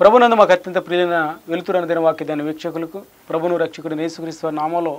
ప్రభునందు మాకు అత్యంత ప్రియమైన వెలుతురని దిన వాక్య దాని వీక్షకులకు ప్రభును రక్షకుడు యేసుక్రీస్తు నామంలో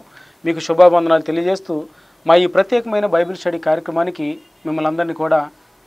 మీకు శుభాబంధనాలు తెలియజేస్తూ మా ఈ ప్రత్యేకమైన బైబిల్ స్టడీ కార్యక్రమానికి మిమ్మల్ని అందరినీ కూడా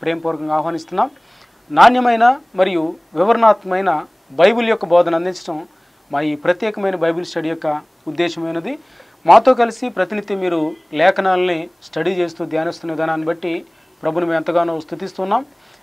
ప్రేమపూర్వకంగా ఆహ్వానిస్తున్నాం. నాణ్యమైన మరియు వివరణాత్మకమైన బైబిల్ యొక్క బోధన అందించడం మా ఈ ప్రత్యేకమైన బైబిల్ స్టడీ యొక్క ఉద్దేశమైనది. మాతో కలిసి ప్రతినిత్యం మీరు లేఖనాలని స్టడీ చేస్తూ ధ్యానిస్తున్న విధానాన్ని బట్టి ప్రభుని మేము ఎంతగానో స్థుతిస్తున్నాం.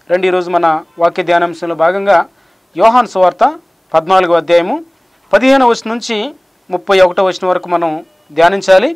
రండి ఈరోజు మన వాక్య ధ్యానాంశంలో భాగంగా యోహాన్ సువార్త పద్నాలుగో అధ్యాయము పదిహేను వచనం నుంచి ముప్పై ఒకటో వచనం వరకు మనం ధ్యానించాలి.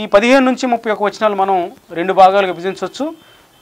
ఈ పదిహేను నుంచి ముప్పై ఒక వచనాలు మనం రెండు భాగాలుగా విభజించవచ్చు.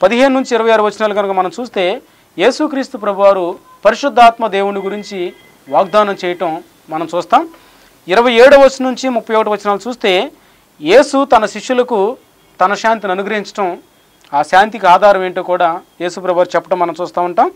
పదిహేను నుంచి ఇరవై ఆరు వచనాలు కనుక మనం చూస్తే యేసుక్రీస్తు ప్రభువారు పరిశుద్ధాత్మ దేవుని గురించి వాగ్దానం చేయటం మనం చూస్తాం. ఇరవై ఏడవ వచనం నుంచి ముప్పై ఒకటి వచనాలు చూస్తే యేసు తన శిష్యులకు తన శాంతిని అనుగ్రహించడం ఆ శాంతికి ఆధారం ఏంటో కూడా యేసు ప్రభువారు చెప్పడం మనం చూస్తూ ఉంటాం.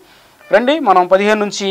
రండి మనం పదిహేను నుంచి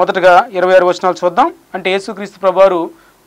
మొదటగా ఇరవై ఆరు వచనాలు చూద్దాం. అంటే యేసుక్రీస్తు ప్రభువారు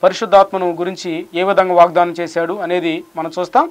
పరిశుద్ధాత్మను గురించి ఏ విధంగా వాగ్దానం చేశాడు అనేది మనం చూస్తాం.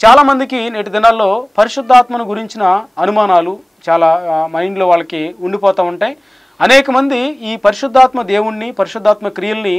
చాలామందికి నేటి దినాల్లో పరిశుద్ధాత్మను గురించిన అనుమానాలు చాలా మైండ్లో వాళ్ళకి ఉండిపోతూ ఉంటాయి. అనేక మంది ఈ పరిశుద్ధాత్మ దేవుణ్ణి పరిశుద్ధాత్మ క్రియల్ని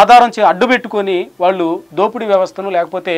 ఆధారం చే అడ్డు పెట్టుకొని వాళ్ళు దోపిడీ వ్యవస్థను లేకపోతే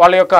వాళ్ళ యొక్క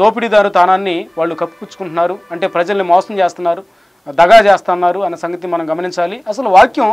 దోపిడీదారు తానాన్ని వాళ్ళు కప్పిపుచ్చుకుంటున్నారు. అంటే ప్రజల్ని మోసం చేస్తున్నారు. దగా చేస్తున్నారు అన్న సంగతి మనం గమనించాలి. అసలు వాక్యం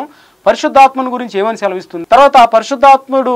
పరిశుద్ధాత్మను గురించి ఏమని సెలవిస్తుంది? తర్వాత ఆ పరిశుద్ధాత్ముడు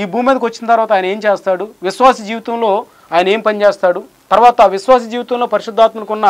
ఈ భూమి మీదకి వచ్చిన తర్వాత ఆయన ఏం చేస్తాడు? విశ్వాస జీవితంలో ఆయన ఏం పని చేస్తాడు? తర్వాత ఆ విశ్వాస జీవితంలో పరిశుద్ధాత్మకున్న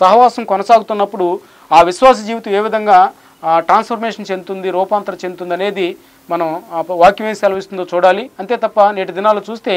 సహవాసం కొనసాగుతున్నప్పుడు ఆ విశ్వాస జీవితం ఏ విధంగా ట్రాన్స్ఫర్మేషన్ చెందుతుంది రూపాంతరం చెందుతుంది అనేది మనం ఆ వాక్యం ఏం సెలవిస్తుందో చూడాలి. అంతే తప్ప నేటి దినాల్లో చూస్తే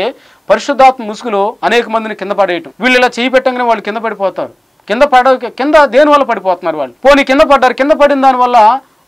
పరిశుద్ధాత్మ ముసుగులో అనేక మందిని కింద పడేయటం. వీళ్ళు ఇలా చేయి పెట్టంగానే వాళ్ళు కింద పడిపోతారు. కింద పడ కింద దేని వల్ల పడిపోతున్నారు వాళ్ళు? పోనీ కింద పడ్డారు. కింద పడిన దాని వల్ల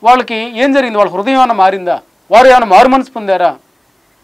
వాళ్ళకి ఏం జరిగింది? వాళ్ళ హృదయం ఏమైనా మారిందా? వారు ఏమైనా మారు మనసు పొందారా?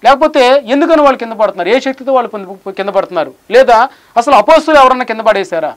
లేకపోతే ఎందుకని వాళ్ళు కింద పడుతున్నారు? ఏ శక్తితో వాళ్ళు కింద పడుతున్నారు? లేదా అసలు అపోస్తులు ఎవరన్నా కింద పడేశారా?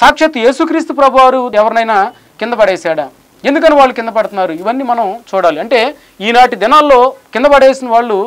సాక్షాత్ యేసుక్రీస్తు ప్రభువారు ఎవరినైనా కింద పడేశాడా? ఎందుకని వాళ్ళు కింద పడుతున్నారు? ఇవన్నీ మనం చూడాలి. అంటే ఈనాటి దినాల్లో కింద పడేసిన వాళ్ళు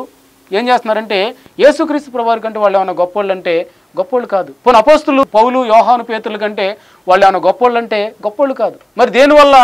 ఏం చేస్తున్నారంటే యేసుక్రీస్తు ప్రభువారి కంటే వాళ్ళు ఏమైనా గొప్పోళ్ళు అంటే గొప్పోళ్ళు కాదు. పోనీ అపోస్తులు పౌలు యోహాను పేతుల కంటే వాళ్ళు ఏమైనా గొప్పోళ్ళు అంటే గొప్పోళ్ళు కాదు. మరి దేనివల్ల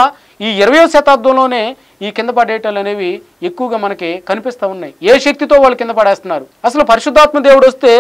ఈ ఇరవయో శతాబ్దంలోనే ఈ కింద పడేయటాలు అనేవి ఎక్కువగా మనకి కనిపిస్తూ ఉన్నాయి. ఏ శక్తితో వాళ్ళు కింద పడేస్తున్నారు? అసలు పరిశుద్ధాత్మ దేవుడు వస్తే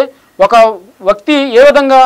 ఒక వ్యక్తి ఏ విధంగా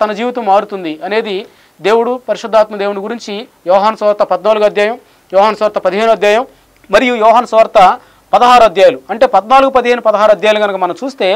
తన జీవితం మారుతుంది అనేది దేవుడు పరిశుద్ధాత్మ దేవుని గురించి యోహాన్ సువార్త పద్నాలుగు అధ్యాయం యోహాన్ సువార్త పదిహేను అధ్యాయం మరియు యోహాన్ సువార్త పదహారు అధ్యాయులు. అంటే పద్నాలుగు పదిహేను పదహారు అధ్యాయులు కనుక మనం చూస్తే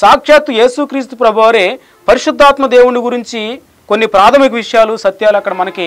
సాక్షాత్తు యేసుక్రీస్తు ప్రభువారే పరిశుద్ధాత్మ దేవుని గురించి కొన్ని ప్రాథమిక విషయాలు సత్యాలు అక్కడ మనకి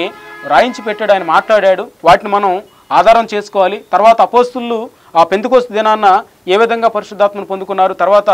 రాయించి పెట్టాడు ఆయన మాట్లాడాడు. వాటిని మనం ఆధారం చేసుకోవాలి. తర్వాత అపోస్తులు ఆ పెంతుకోస్తు దినాన్న ఏ విధంగా పరిశుద్ధాత్మను పొందుకున్నారు తర్వాత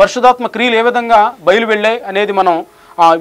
పరిశుద్ధాత్మ క్రియలు ఏ విధంగా బయలు వెళ్ళాయి అనేది మనం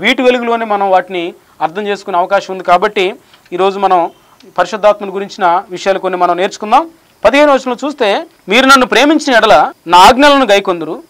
వీటి వెలుగులోనే మనం వాటిని అర్థం చేసుకునే అవకాశం ఉంది. కాబట్టి ఈరోజు మనం పరిశుద్ధాత్మను గురించిన విషయాలు కొన్ని మనం నేర్చుకుందాం. పదిహేను వచనంలో చూస్తే మీరు నన్ను ప్రేమించిన ఎడల నా ఆజ్ఞలను గైకొందురు.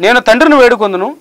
నేను తండ్రిని వేడుకొందును.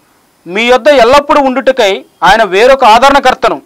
మీ యొద్ద ఎల్లప్పుడూ ఉండుటకై ఆయన వేరొక ఆదరణకర్తను.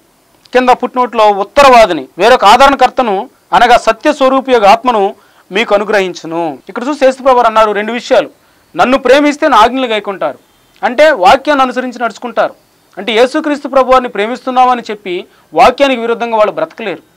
కింద పుట్టినోట్లో ఉత్తరవాదిని. వేరొక ఆదరణకర్తను అనగా సత్య స్వరూపి యొక్క ఆత్మను మీకు అనుగ్రహించును. ఇక్కడ చూసి యేసుప్రభు అన్నారు రెండు విషయాలు. నన్ను ప్రేమిస్తే నా ఆజ్ఞలు గైకుంటారు. అంటే వాక్యాన్ని అనుసరించి నడుచుకుంటారు. అంటే యేసుక్రీస్తు ప్రభువారిని ప్రేమిస్తున్నామని చెప్పి వాక్యానికి విరుద్ధంగా వాళ్ళు బ్రతకలేరు.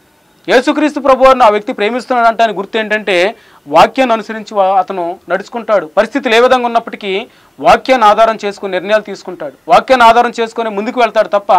యేసుక్రీస్తు ప్రభువారిని ఆ వ్యక్తి ప్రేమిస్తున్నాడు అంటే గుర్తు ఏంటంటే వాక్యాన్ని అనుసరించి అతను నడుచుకుంటాడు. పరిస్థితులు ఏ విధంగా ఉన్నప్పటికీ వాక్యాన్ని ఆధారం చేసుకుని నిర్ణయాలు తీసుకుంటాడు. వాక్యాన్ని ఆధారం చేసుకుని ముందుకు వెళ్తాడు తప్ప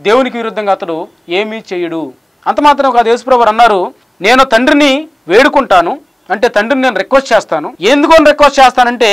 దేవునికి విరుద్ధంగా అతడు ఏమీ చేయడు. అంత మాత్రం కాదు యేసుప్రభు అన్నారు నేను తండ్రిని వేడుకుంటాను. అంటే తండ్రిని నేను రిక్వెస్ట్ చేస్తాను. ఎందుకని రిక్వెస్ట్ చేస్తానంటే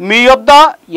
మీ యొద్ద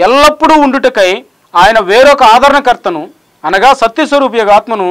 ఎల్లప్పుడూ ఉండుటకై ఆయన వేరొక ఆదరణకర్తను అనగా సత్యస్వరూపి యొక్క ఆత్మను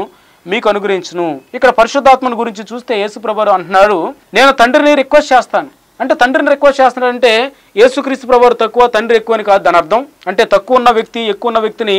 మీకు అనుగ్రహించును. ఇక్కడ పరిశుద్ధాత్మను గురించి చూస్తే యేసుప్రభారు అంటున్నాడు నేను తండ్రిని రిక్వెస్ట్ చేస్తాను. అంటే తండ్రిని రిక్వెస్ట్ చేస్తున్నాడంటే యేసుక్రీస్తు ప్రభువారు తక్కువ తండ్రి ఎక్కువ అని కాదు దాని అర్థం. అంటే తక్కువ ఉన్న వ్యక్తి ఎక్కువ ఉన్న వ్యక్తిని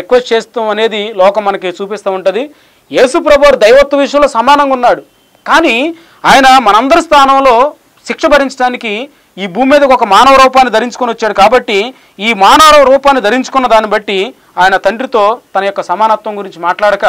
రిక్వెస్ట్ చేస్తాం అనేది లోకం మనకి చూపిస్తూ ఉంటుంది. యేసు ప్రభువారు దైవత్వ విషయంలో సమానంగా ఉన్నాడు. కానీ ఆయన మనందరి స్థానంలో శిక్ష భరించడానికి ఈ భూమి మీదకి ఒక మానవ రూపాన్ని ధరించుకొని వచ్చాడు కాబట్టి ఈ మానవ రూపాన్ని ధరించుకున్న దాన్ని బట్టి ఆయన తండ్రితో తన యొక్క సమానత్వం గురించి మాట్లాడక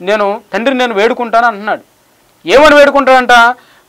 నేను తండ్రి నేను వేడుకుంటాను అంటున్నాడు. ఏమని వేడుకుంటాడంట?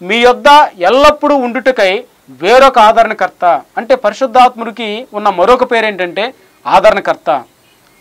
మీ యొద్ద ఎల్లప్పుడూ ఉండుటకై వేరొక ఆదరణకర్త. అంటే పరిశుద్ధాత్ముడికి ఉన్న మరొక పేరు ఏంటంటే ఆదరణకర్త.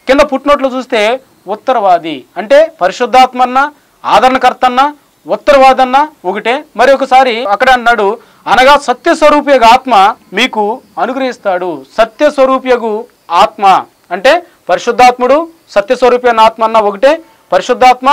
కింద పుట్టినట్లు చూస్తే ఉత్తరవాది. అంటే పరిశుద్ధాత్మ అన్న ఆదరణకర్త అన్న ఉత్తరవాదన్న ఒకటే. మరి ఒకసారి అక్కడ అన్నాడు అనగా సత్య స్వరూపియగు ఆత్మ మీకు అనుగ్రహిస్తాడు. సత్య స్వరూపియగు ఆత్మ. అంటే పరిశుద్ధాత్ముడు సత్య స్వరూపి ఆత్మ అన్న ఒకటే. పరిశుద్ధాత్మ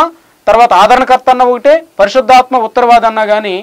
తర్వాత ఆదరణకర్త అన్న ఒకటే పరిశుద్ధాత్మ ఉత్తరవాద అన్న కానీ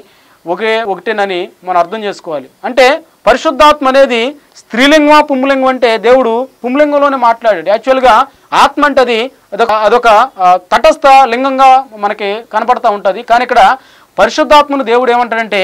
ఒకే ఒకటేనని మనం అర్థం చేసుకోవాలి. అంటే పరిశుద్ధాత్మ అనేది స్త్రీలింగమా పుంలింగం అంటే దేవుడు పుంలింగంలోనే మాట్లాడాడు. యాక్చువల్గా ఆత్మ అంటే అది అదొక అదొక తటస్థ లింగంగా మనకి కనపడతా ఉంటుంది. కానీ ఇక్కడ పరిశుద్ధాత్మను దేవుడు ఏమంటాడంటే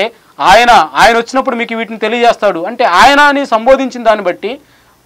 ఆయన ఆయన వచ్చినప్పుడు మీకు వీటిని తెలియజేస్తాడు. అంటే ఆయన అని సంబోధించిన దాన్ని బట్టి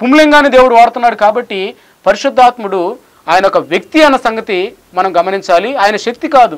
పుంలింగాన్ని దేవుడు వాడుతున్నాడు కాబట్టి పరిశుద్ధాత్ముడు ఆయన ఒక వ్యక్తి అన్న సంగతి మనం గమనించాలి. ఆయన శక్తి కాదు.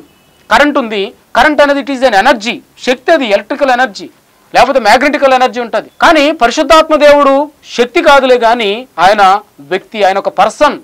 కరెంట్ ఉంది. కరెంట్ అనేది ఇట్ ఈస్ అన్ ఎనర్జీ. శక్తి అది ఎలక్ట్రికల్ ఎనర్జీ. లేకపోతే మ్యాగ్నెటికల్ ఎనర్జీ ఉంటుంది. కానీ పరిశుద్ధాత్మ దేవుడు శక్తి కాదులే కానీ ఆయన వ్యక్తి ఆయన ఒక పర్సన్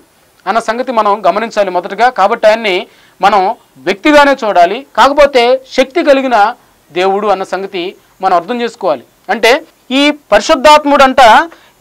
అన్న సంగతి మనం గమనించాలి మొదటగా. కాబట్టి ఆయన్ని మనం వ్యక్తిగానే చూడాలి. కాకపోతే శక్తి కలిగిన దేవుడు అన్న సంగతి మనం అర్థం చేసుకోవాలి. అంటే ఈ పరిశుద్ధాత్ముడు అంట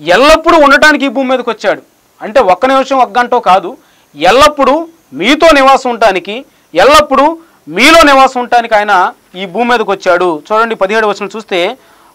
ఎల్లప్పుడూ ఉండటానికి ఈ భూమి మీదకి వచ్చాడు. అంటే ఒక్క నిమిషం ఒక్క గంట కాదు. ఎల్లప్పుడూ మీతో నివాసం ఉండటానికి ఎల్లప్పుడూ మీలో నివాసం ఉండటానికి ఆయన ఈ భూమి మీదకి వచ్చాడు. చూడండి పదిహేడు వచ్చిన చూస్తే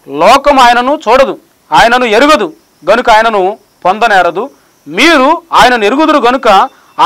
లోకం ఆయనను చూడదు ఆయనను ఎరుగదు గనుక ఆయనను పొందనేరదు. మీరు ఆయనను ఎరుగుదురు గనుక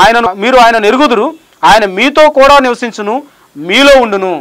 ఆయనను మీరు ఆయనను ఎరుగుదురు ఆయన మీతో కూడా నివసించును మీలో ఉండును.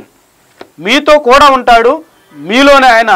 మీతో కూడా ఉంటాడు మీలోనే ఆయన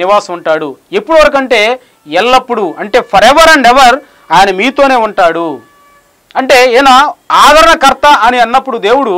నివాసం ఉంటాడు. ఎప్పుడు వరకు అంటే ఎల్లప్పుడూ అంటే ఫర్ ఎవర్ అండ్ ఎవర్ ఆయన మీతోనే ఉంటాడు. అంటే ఈయన ఆదరణకర్త అని అన్నప్పుడు దేవుడు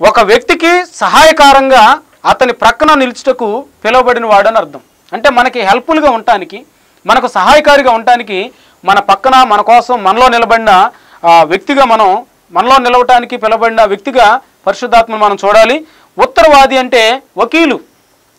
ఒక వ్యక్తికి సహాయకారంగా అతని ప్రక్కన నిలుచుటకు పిలువబడిన వాడని అర్థం. అంటే మనకి హెల్ప్ఫుల్గా ఉండటానికి మనకు సహాయకారిగా ఉండటానికి మన పక్కన మన కోసం మనలో నిలబడిన వ్యక్తిగా మనం మనలో నిలవటానికి పిలవబడిన వ్యక్తిగా పరిశుద్ధాత్మను మనం చూడాలి. ఉత్తరవాది అంటే వకీలు.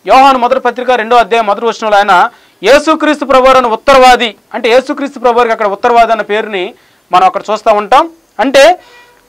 యోహాను మొదటి పత్రిక రెండో అధ్యాయం మొదటి వచనంలో ఆయన యేసుక్రీస్తు ప్రభువారు అని ఉత్తరవాది. అంటే యేసుక్రీస్తు ప్రభువారికి అక్కడ ఉత్తరవాది అన్న పేరుని మనం అక్కడ చూస్తూ ఉంటాం. అంటే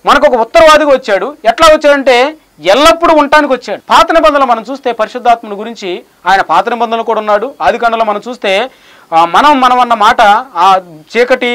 మనకు ఒక ఉత్తరవాదిగా వచ్చాడు. ఎట్లా వచ్చాడంటే ఎల్లప్పుడూ ఉండటానికి వచ్చాడు. పాత నిబంధనలు మనం చూస్తే పరిశుద్ధాత్ముడి గురించి ఆయన పాత నిబంధనలు కూడా ఉన్నాడు. ఆది కాండంలో మనం చూస్తే మనం మనం అన్న మాట ఆ చీకటి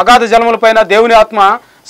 అగాధ అగాధ జలములపైన దేవుని ఆత్మ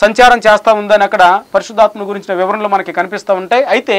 సంచారం చేస్తూ ఉందని అక్కడ పరిశుద్ధాత్మ గురించిన వివరణలు మనకి కనిపిస్తూ ఉంటాయి. అయితే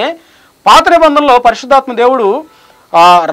పాత నిబంధనలో పరిశుద్ధాత్మ దేవుడు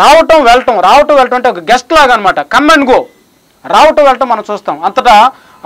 రావటం వెళ్ళటం రావటం వెళ్ళటం అంటే ఒక గెస్ట్ లాగా అనమాట కమ్ అండ్ గో రావటం వెళ్ళటం మనం చూస్తాం. అంతటా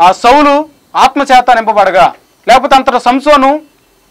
ఆ సౌలు ఆత్మచేత నింపబడగా లేకపోతే అంతటా సంసోను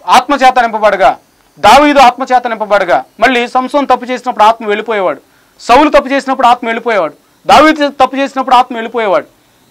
ఆత్మచేత నింపబడగా దావీదు ఆత్మచేత నింపబడగా మళ్ళీ సంసోన్ తప్పు చేసినప్పుడు ఆత్మ వెళ్ళిపోయేవాడు. సౌలు తప్పు చేసినప్పుడు ఆత్మ వెళ్ళిపోయేవాడు. దావీదు తప్పు చేసినప్పుడు ఆత్మ వెళ్ళిపోయేవాడు.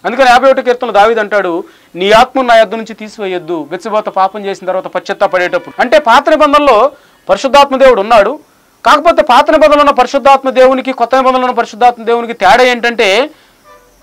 అందుకని యాభై ఒకటి కీర్తనలు దావీదు అంటాడు నీ ఆత్మను నా యొద్ద నుంచి తీసివేయొద్దు. బెచ్చబోత పాపం చేసిన తర్వాత పశ్చాత్తాపడేటప్పుడు. అంటే పాత నిబంధనలో పరిశుద్ధాత్మ దేవుడు ఉన్నాడు. కాకపోతే పాత నిబంధనలు ఉన్న పరిశుద్ధాత్మ దేవునికి కొత్త నిబంధనలు ఉన్న పరిశుద్ధాత్మ దేవునికి తేడా ఏంటంటే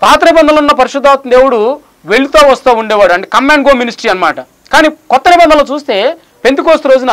పాత నిబంధనలు ఉన్న పరిశుద్ధాత్మ దేవుడు వెళుతూ వస్తూ ఉండేవాడు అంటే కమ్ అండ్ గో మినిస్ట్రీ అన్నమాట. కానీ కొత్త నిబంధనలు చూస్తే పెంతుకోస్తు రోజున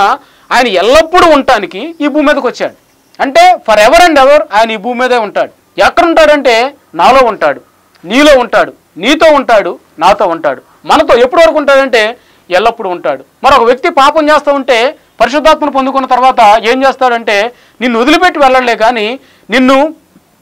ఆయన ఎల్లప్పుడూ ఉండటానికి ఈ భూమి మీదకి వచ్చాడు. అంటే ఫర్ ఎవర్ అండ్ ఎవర్ ఆయన ఈ భూమి మీదే ఉంటాడు. ఎక్కడ ఉంటాడంటే నాలో ఉంటాడు. నీలో ఉంటాడు. నీతో ఉంటాడు. నాతో ఉంటాడు. మనతో ఎప్పటి వరకు ఉంటాడంటే ఎల్లప్పుడూ ఉంటాడు. మరొక వ్యక్తి పాపం చేస్తూ ఉంటే పరిశుద్ధాత్మను పొందుకున్న తర్వాత ఏం చేస్తాడంటే నిన్ను వదిలిపెట్టి వెళ్ళలే కానీ నిన్ను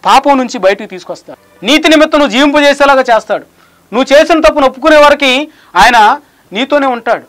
పాపం నుంచి బయటికి తీసుకొస్తాడు. నీతి నిమిత్తం నువ్వు జీవింపజేసేలాగా చేస్తాడు. నువ్వు చేసిన తప్పును ఒప్పుకునే వారికి ఆయన నీతోనే ఉంటాడు.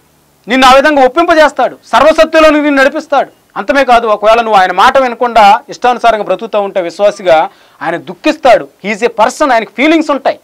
నిన్ను ఆ విధంగా ఒప్పింపజేస్తాడు. సర్వసత్యంలో నిన్ను నడిపిస్తాడు. అంతమే కాదు ఒకవేళ నువ్వు ఆయన మాట వినకుండా ఇష్టానుసారంగా బ్రతుకుతూ ఉంటే విశ్వాసిగా ఆయన దుఃఖిస్తాడు. హీజ్ ఏ పర్సన్ ఆయనకి ఫీలింగ్స్ ఉంటాయి.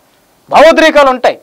భావోద్రేకాలు ఉంటాయి.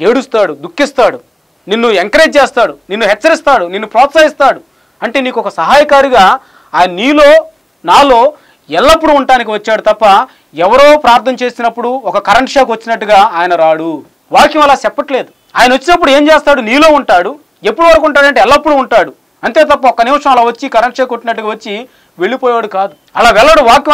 ఏడుస్తాడు దుఃఖిస్తాడు. నిన్ను ఎంకరేజ్ చేస్తాడు. నిన్ను హెచ్చరిస్తాడు. నిన్ను ప్రోత్సహిస్తాడు. అంటే నీకు ఒక సహాయకారిగా ఆ నీలో నాలో ఎల్లప్పుడూ ఉండటానికి వచ్చాడు తప్ప ఎవరో ప్రార్థన చేసినప్పుడు ఒక కరెంట్ షాక్ వచ్చినట్టుగా ఆయన రాడు. వాక్యం అలా చెప్పట్లేదు. ఆయన వచ్చినప్పుడు ఏం చేస్తాడు? నీలో ఉంటాడు. ఎప్పుడు వరకు ఉంటాడంటే ఎల్లప్పుడూ ఉంటాడు. అంతే తప్ప ఒక్క నిమిషం అలా వచ్చి కరెంట్ షాక్ కొట్టినట్టుగా వచ్చి వెళ్ళిపోయాడు కాదు. అలా వెళ్ళడు. వాక్యం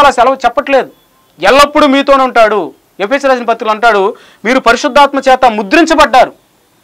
అలా సెలవు చెప్పట్లేదు. ఎల్లప్పుడూ మీతోనే ఉంటాడు. ఎఫ్ఎస్ రాసిన పత్రికలు అంటాడు మీరు పరిశుద్ధాత్మ చేత ముద్రించబడ్డారు.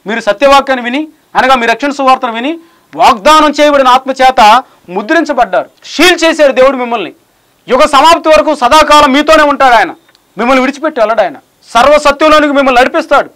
మీరు సత్యవాక్యాన్ని విని అనగా మీ రక్షణ సువార్తను విని వాగ్దానం చేయబడిన ఆత్మ చేత ముద్రించబడ్డారు. షీల్ చేశాడు దేవుడు మిమ్మల్ని. యుగ సమాప్తి వరకు సదాకాలం మీతోనే ఉంటాడు ఆయన. మిమ్మల్ని విడిచిపెట్టి వెళ్ళడు ఆయన. సర్వసత్యంలోనికి మిమ్మల్ని నడిపిస్తాడు.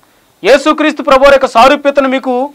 యేసుక్రీస్తు ప్రభు యొక్క సారూప్యతను మీకు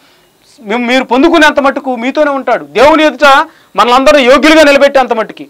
మీరు పొందుకునేంత మట్టుకు మీతోనే ఉంటాడు. దేవుని ఎదుట మనలందరూ యోగ్యులుగా నిలబెట్టేంత మట్టుకి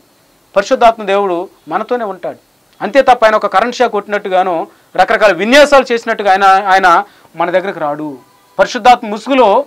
పరిశుద్ధాత్మ దేవుడు మనతోనే ఉంటాడు. అంతే తప్ప ఆయన ఒక కరెంట్ షాక్ కొట్టినట్టుగాను రకరకాల విన్యాసాలు చేసినట్టుగా ఆయన ఆయన మన దగ్గరకు రాడు. పరిశుద్ధాత్మ ముసుగులో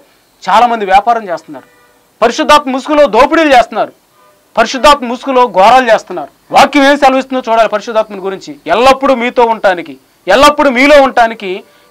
చాలామంది వ్యాపారం చేస్తున్నారు. పరిశుద్ధాత్మ ముసుగులో దోపిడీలు చేస్తున్నారు. పరిశుద్ధాత్మ ముసుగులో ఘోరాలు చేస్తున్నారు. వాక్యం ఏం సెలవిస్తుందో చూడాలి పరిశుద్ధాత్మని గురించి. ఎల్లప్పుడూ మీతో ఉండటానికి ఎల్లప్పుడూ మీలో ఉండటానికి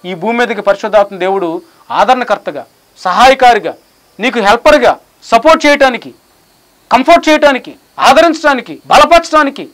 ఈ భూమి మీదకి పరిశుద్ధాత్మ దేవుడు ఆదరణకర్తగా సహాయకారిగా నీకు హెల్పర్గా సపోర్ట్ చేయటానికి కంఫర్ట్ చేయటానికి ఆదరించడానికి బలపరచడానికి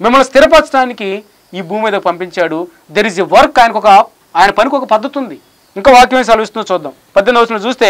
మిమ్మల్ని స్థిరపరచడానికి ఈ భూమి మీద పంపించాడు. దెర్ ఇస్ ఎ వర్క్ ఆయనకు ఒక ఆయన పనికి ఒక పద్ధతి ఉంది. ఇంకా వాక్యం సెలవిస్తుందో చూద్దాం. పద్దెనిమిది వచ్చిన చూస్తే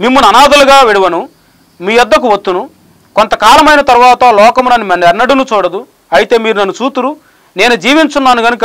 మిమ్మల్ని అనాథలుగా విడవను మీ యొద్దకు ఒత్తును కొంతకాలమైన తర్వాత లోకము నన్ను ఎన్నడూను చూడదు. అయితే మీరు నన్ను చూతురు. నేను జీవించున్నాను గనుక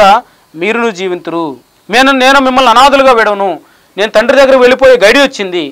మీరును జీవింతురు. నేను నేను మిమ్మల్ని అనాథలుగా విడవను. నేను తండ్రి దగ్గర వెళ్ళిపోయే గడి వచ్చింది.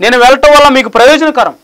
నేను వెళ్ళటం వల్ల మీకు ప్రయోజనకరం.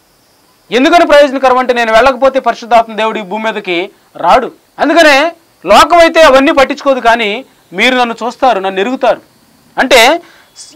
ఎందుకని ప్రయోజనకరం అంటే నేను వెళ్ళకపోతే పరిశుద్ధాత్మ దేవుడు ఈ భూమి మీదకి రాడు. అందుకనే లోకం అయితే అవన్నీ పట్టించుకోదు కానీ మీరు నన్ను చూస్తారు నన్ను ఎరుగుతారు. అంటే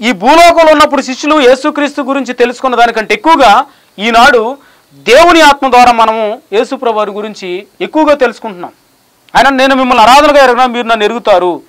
ఈ భూలోకంలో ఉన్నప్పుడు శిష్యులు యేసుక్రీస్తు గురించి తెలుసుకున్న దానికంటే ఎక్కువగా ఈనాడు దేవుని ఆత్మ ద్వారా మనము యేసుప్రభు గురించి ఎక్కువగా తెలుసుకుంటున్నాం. ఆయన నేను మిమ్మల్ని అరాధనగా ఎరగడం మీరు నన్ను ఎరుగుతారు.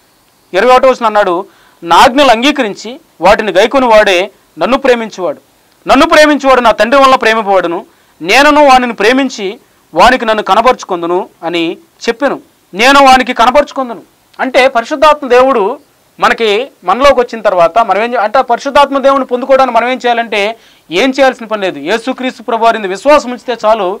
ఇరవై ఒకటో వచ్చిన అన్నాడు నా ఆజ్ఞలు అంగీకరించి వాటిని గైకొని వాడే నన్ను ప్రేమించువాడు. నన్ను ప్రేమించువాడు నా తండ్రి వల్ల ప్రేమిపవాడును నేనను వానిని ప్రేమించి వానికి నన్ను కనపరుచుకుందును అని చెప్పాను. నేను వానికి కనపరుచుకుందును. అంటే పరిశుద్ధాత్మ దేవుడు మనకి మనలోకి వచ్చిన తర్వాత మనం ఏం అంటే పరిశుద్ధాత్మ దేవుని పొందుకోవడానికి మనం ఏం చేయాలంటే ఏం చేయాల్సిన పని లేదు. యేసుక్రీస్తు ప్రభువారిని విశ్వాసం ఉంచితే చాలు.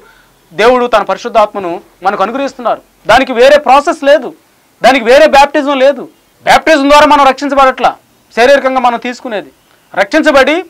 దేవుడు తన పరిశుద్ధాత్మను మనకు అనుగ్రహిస్తున్నారు. దానికి వేరే ప్రాసెస్ లేదు. దానికి వేరే బ్యాప్టిజం లేదు. బ్యాప్టిజం ద్వారా మనం రక్షించబడట్లా. శారీరకంగా మనం తీసుకునేది. రక్షించబడి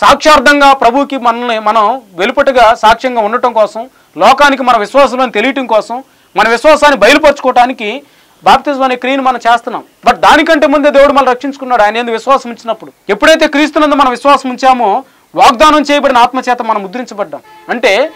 సాక్ష్యార్థంగా ప్రభువుకి మనల్ని మనం వెలుపటగా సాక్ష్యంగా ఉండటం కోసం లోకానికి మన విశ్వాసాలను తెలియటం కోసం మన విశ్వాసాన్ని బయలుపరచుకోవడానికి బాప్తిజం అనే క్రియను మనం చేస్తున్నాం. బట్ దానికంటే ముందే దేవుడు మనం రక్షించుకున్నాడు. ఆయన ఎందుకు విశ్వాసం ఇచ్చినప్పుడు ఎప్పుడైతే క్రీస్తునందు మనం విశ్వాసం ఉంచామో వాగ్దానం చేయబడిన ఆత్మచేత మనం ముద్రించబడ్డాం. అంటే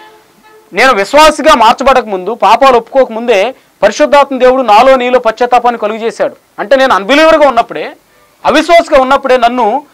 నేను విశ్వాసిగా మార్చబడక ముందు పాపాలు ఒప్పుకోక ముందే పరిశుద్ధాత్మ దేవుడు నాలో నీలో పశ్చాత్తాపాన్ని కలుగజేశాడు. అంటే నేను అన్బిలీవర్గా ఉన్నప్పుడే అవిశ్వాసగా ఉన్నప్పుడే నన్ను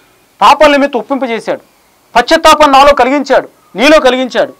పాపాల నిమిత్తం ఒప్పింపజేశాడు. పశ్చాత్తాపాన్ని నాలో కలిగించాడు నీలో కలిగించాడు.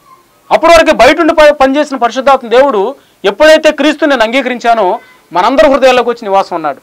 అప్పటి వరకు బయట ఉండి ప- పనిచేసిన పరిశుద్ధాత్మ దేవుడు ఎప్పుడైతే క్రీస్తు నేను అంగీకరించానో మనందరి హృదయాల్లోకి వచ్చి నివాసం ఉన్నాడు.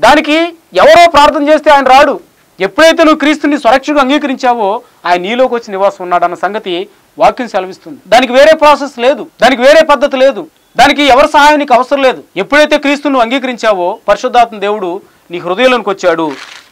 దానికి ఎవరో ప్రార్థన చేస్తే ఆయన రాడు. ఎప్పుడైతే నువ్వు క్రీస్తుని స్వరక్షగా అంగీకరించావో ఆయన నీలోకి వచ్చి నివాసం ఉన్నాడన్న సంగతి వాక్యం సెలవిస్తుంది. దానికి వేరే ప్రాసెస్ లేదు. దానికి వేరే పద్ధతి లేదు. దానికి ఎవరి సహాయం నీకు అవసరం లేదు. ఎప్పుడైతే క్రీస్తును నువ్వు అంగీకరించావో పరిశుద్ధాత్మ దేవుడు నీ హృదయంలోనికి వచ్చాడు.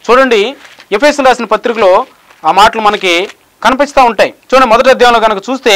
చూడండి ఎఫ్ఎస్ రాసిన పత్రికలో ఆ మాటలు మనకి కనిపిస్తూ ఉంటాయి. చూడండి మొదటి అధ్యాయంలో కనుక చూస్తే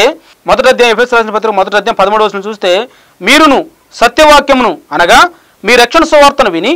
మొదటి అధ్యాయం ఎఫ్ఎస్ రాసిన పత్రిక మొదటి అధ్యాయం పదమూడు వచ్చిన చూస్తే మీరును సత్యవాక్యమును అనగా మీ రక్షణ సువార్తను విని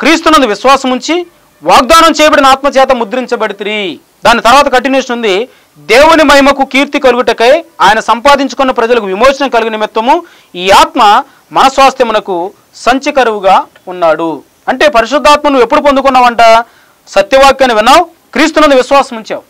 క్రీస్తునందు విశ్వాసం ఉంచి వాగ్దానం చేయబడిన ఆత్మచేత ముద్రించబడితిరి. దాని తర్వాత కంటిన్యూషన్ ఉంది. దేవుని మహిమకు కీర్తి కలుగుటకై ఆయన సంపాదించుకున్న ప్రజలకు విమోచన కలిగిన నిమిత్తము ఈ ఆత్మ మన స్వాస్థ్యమునకు సంచికరువుగా ఉన్నాడు. అంటే పరిశుద్ధాత్మ నువ్వు ఎప్పుడు పొందుకున్నావంట? సత్యవాక్యాన్ని విన్నావు? క్రీస్తునందు విశ్వాసం ఉంచావు.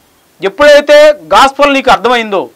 ఎప్పుడైతే గాస్పల్ నీకు అర్థమైందో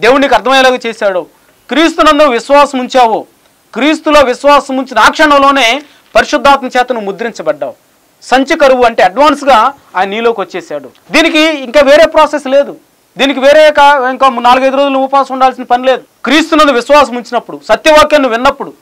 దేవుడు నీకు అర్థమయ్యేలాగా చేశాడో క్రీస్తునందు విశ్వాసం ఉంచావో క్రీస్తులో విశ్వాసం ఉంచిన ఆ క్షణంలోనే పరిశుద్ధాత్మ చేత నువ్వు ముద్రించబడ్డావు. సంచి కరువు అంటే అడ్వాన్స్గా ఆయన నీలోకి వచ్చేసాడు. దీనికి ఇంకా వేరే ప్రాసెస్ లేదు. దీనికి వేరే ఇంకా నాలుగైదు రోజులు ఉపాసం ఉపవాసం ఉండాల్సిన పని లేదు. క్రీస్తునందు విశ్వాసం ఉంచినప్పుడు సత్యవాక్యాన్ని విన్నప్పుడు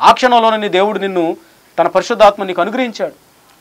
ఆ క్షణంలోనే నీ దేవుడు నిన్ను తన పరిశుద్ధాత్మ నీకు అనుగ్రహించాడు.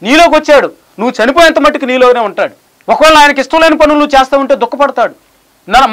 నీలోకి వచ్చాడు. నువ్వు చనిపోయేంత మట్టుకు నీలోనే ఉంటాడు. ఒకవేళ ఆయనకి ఇష్టం లేని పనులు నువ్వు చేస్తూ ఉంటే దుఃఖపడతాడు.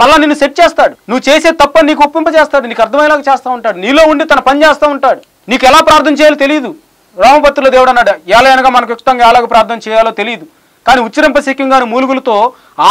మళ్ళా నిన్ను సెట్ చేస్తాడు. నువ్వు చేసే తప్పని నీకు ఒప్పింపజేస్తాడు. నీకు అర్థమయ్యేలాగా చేస్తూ ఉంటాడు. నీలో ఉండి తన పని చేస్తూ ఉంటాడు. నీకు ఎలా ప్రార్థన చేయాలో తెలియదు రామభక్తుల దేవుడు అన్నాడు ఏలయనగా మనకు ఇష్టంగా ఎలాగ ప్రార్థన చేయాలో తెలియదు కానీ ఉచ్చరింప సిక్కంగాని మూలుగులతో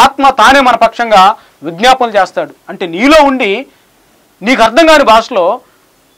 ఆత్మ తానే మన పక్షంగా విజ్ఞాపనలు చేస్తాడు. అంటే నీలో ఉండి నీకు అర్థం కాని భాషలో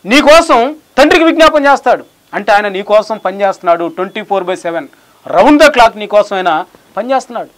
నీకోసం తండ్రికి విజ్ఞాపన చేస్తాడు. అంటే ఆయన నీకోసం పనిచేస్తున్నాడు twenty four by seven round the clock నీకోసం ఆయన పనిచేస్తున్నాడు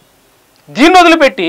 దీన్ని వదిలిపెట్టి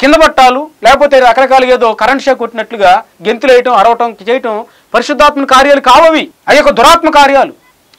కింద పట్టాలు లేకపోతే రకరకాలు ఏదో కరెంట్ షాక్ కొట్టినట్లుగా గెంతులు వేయటం అరవటం చేయటం పరిశుద్ధాత్మ కార్యాలు కావవి. ఆ యొక్క దురాత్మ కార్యాలు.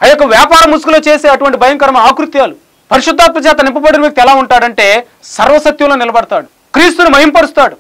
ఆ యొక్క వ్యాపార ముసుగులో చేసే అటువంటి భయంకరమైన ఆకృత్యాలు పరిశుద్ధాత్మ చేత నింపబడిన వ్యక్తి ఎలా ఉంటాడంటే సర్వసత్యంలో నిలబడతాడు. క్రీస్తుని మహింపరుస్తాడు.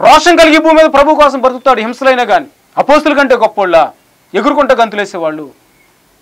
రోషం కలిగి భూమి మీద ప్రభు కోసం బ్రతుకుతాడు హింసలైనా కానీ అపోస్తుల కంటే గొప్పోళ్ళ ఎగురుకుంటే గంతులేసేవాళ్ళు.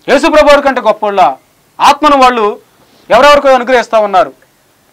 యేసు ప్రభు కంటే గొప్పోళ్ళ ఆత్మను వాళ్ళు ఎవరెవరికో అనుగ్రహిస్తా ఉన్నారు.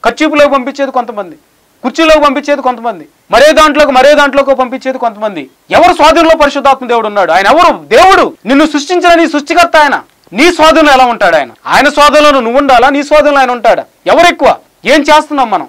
ఖర్చీపులోకి పంపించేది కొంతమంది కుర్చీలోకి పంపించేది కొంతమంది మరే దాంట్లోకి మరే దాంట్లోకి పంపించేది కొంతమంది. ఎవరు స్వాధీనంలో పరిశుద్ధాత్మ దేవుడు ఉన్నాడు? ఆయన ఎవరు? దేవుడు. నిన్ను సృష్టించిన నీ సృష్టికర్త ఆయన. నీ స్వాధీనంలో ఎలా ఉంటాడు ఆయన? ఆయన స్వాధీనంలో నువ్వు ఉండాలా? నీ స్వాధీనంలో ఆయన ఉంటాడా? ఎవరు ఎక్కువ ఏం చేస్తున్నాం మనం?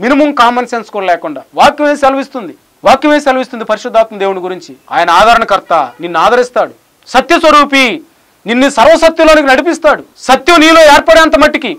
మినిమం కామన్ సెన్స్ కూడా లేకుండా. వాక్యం ఏం సెలవిస్తుంది? వాక్యమే సెలవిస్తుంది పరిశుద్ధాత్మ దేవుని గురించి? ఆయన ఆదరణకర్త నిన్ను ఆదరిస్తాడు. సత్యస్వరూపి నిన్ను సర్వసత్యంలోనికి నడిపిస్తాడు. సత్యం నీలో ఏర్పడేంత మట్టికి?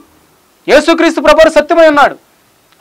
యేసుక్రీస్తు ప్రభువారు సత్యమై ఉన్నాడు.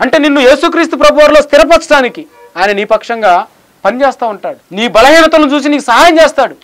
అంటే నిన్ను యేసుక్రీస్తు ప్రభువారిలో స్థిరపరచడానికి ఆయన నీ పక్షంగా పనిచేస్తూ ఉంటాడు. నీ బలహీనతలను చూసి నీకు సహాయం చేస్తాడు.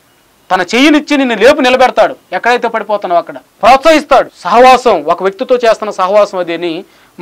తన చెయ్యినిచ్చి నిన్ను లేపు నిలబెడతాడు. ఎక్కడైతే పడిపోతున్నావు అక్కడ. ప్రోత్సహిస్తాడు. సహవాసం ఒక వ్యక్తితో చేస్తున్న సహవాసం అది అని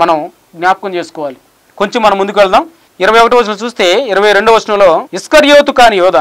మనం జ్ఞాపకం చేసుకోవాలి. కొంచెం మనం ముందుకు వెళ్దాం. ఇరవై ఒకటో వచనం చూస్తే ఇరవై రెండో వచనంలో ఇస్కర్యోతు కాని యోధ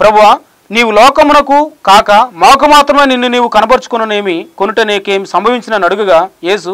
ప్రభువా నీవు లోకమునకు కాక మాకు మాత్రమే నిన్ను నీవు కనపరుచుకున్ననేమి కొనుట నీకేం సంభవించిన అడుగుగా యేసు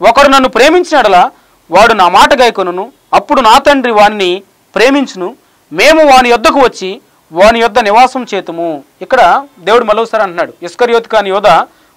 ఒకడు నన్ను ప్రేమించినడలా వాడు నా మాట గాయకొను అప్పుడు నా తండ్రి వాణ్ణి ప్రేమించును. మేము వాని యొద్దకు వచ్చి వాని యొద్ద నివాసం చేతుము. ఇక్కడ దేవుడు మరోసారి అంటున్నాడు. ఇస్కర్యోతు కాని యోధ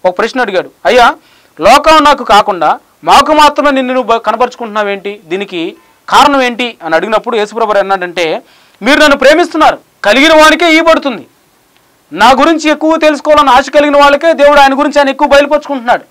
ఒక ప్రశ్న అడిగాడు. అయ్యా లోకం నాకు కాకుండా మాకు మాత్రమే నిన్ను నువ్వు కనపరుచుకుంటున్నావేంటి దీనికి కారణం ఏంటి? అని అడిగినప్పుడు యేసుప్రభు అన్నాడంటే మీరు నన్ను ప్రేమిస్తున్నారు. కలిగిన వానికే ఈబడుతుంది. నా గురించి ఎక్కువ తెలుసుకోవాలని ఆశ కలిగిన వాళ్ళకే దేవుడు ఆయన గురించి ఆయన ఎక్కువ బయలుపరుచుకుంటున్నాడు.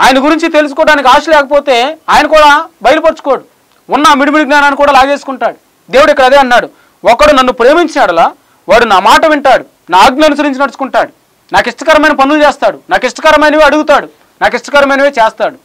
ఆయన గురించి తెలుసుకోవడానికి ఆశ లేకపోతే ఆయన కూడా బయలుపరుచుకోడు. ఉన్న మిడిమిడి జ్ఞానాన్ని కూడా లాగేసుకుంటాడు. దేవుడు ఇక్కడ అదే అన్నాడు. ఒకడు నన్ను ప్రేమించినాడలా వాడు నా మాట వింటాడు నా ఆజ్ఞ అనుసరించి నడుచుకుంటాడు. నాకు ఇష్టకరమైన పనులు చేస్తాడు నాకు ఇష్టకరమైనవి అడుగుతాడు నాకు ఇష్టకరమైనవి చేస్తాడు.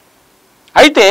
అయితే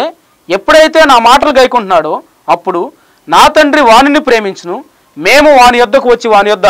ఎప్పుడైతే నా మాటలు గైకుంటున్నాడో అప్పుడు నా తండ్రి వానిని ప్రేమించును మేము వాని యొద్దకు వచ్చి వాని యొద్ద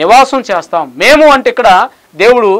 నివాసం చేస్తాం. మేము అంటే ఇక్కడ దేవుడు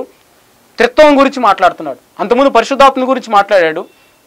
త్రిత్వం గురించి మాట్లాడుతున్నాడు. అంతకుముందు పరిశుద్ధాత్మ గురించి మాట్లాడాడు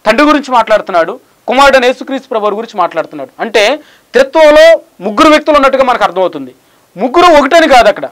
తండ్రి గురించి మాట్లాడుతున్నాడు కుమారుడు యేసుక్రీస్తు ప్రభు గురించి మాట్లాడుతున్నాడు. అంటే త్రిత్వంలో ముగ్గురు వ్యక్తులు ఉన్నట్టుగా మనకు అర్థమవుతుంది. ముగ్గురు ఒకటని కాదు అక్కడ.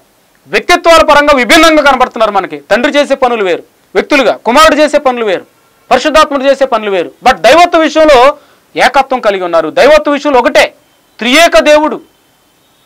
వ్యక్తిత్వాల పరంగా విభిన్నంగా కనబడుతున్నారు మనకి. తండ్రి చేసే పనులు వేరు. వ్యక్తులుగా కుమారుడు చేసే పనులు వేరు. పరిశుద్ధాత్ముడు చేసే పనులు వేరు. బట్ దైవత్వ విషయంలో ఏకత్వం కలిగి ఉన్నారు. దైవత్వ విషయంలో ఒకటే. త్రియేక దేవుడు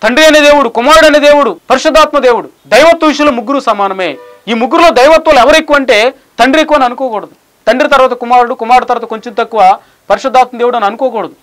తండ్రి అనే దేవుడు కుమారుడు అనే దేవుడు పరిశుద్ధాత్మ దేవుడు. దైవత్వ విషయంలో ముగ్గురు సమానమే. ఈ ముగ్గురులో దైవత్వాలు ఎవరు ఎక్కువ అంటే తండ్రి ఎక్కువ అని అనుకోకూడదు. తండ్రి తర్వాత కుమారుడు కుమారుడు తర్వాత కొంచెం తక్కువ పరిశుద్ధాత్మ దేవుడు అని అనుకోకూడదు.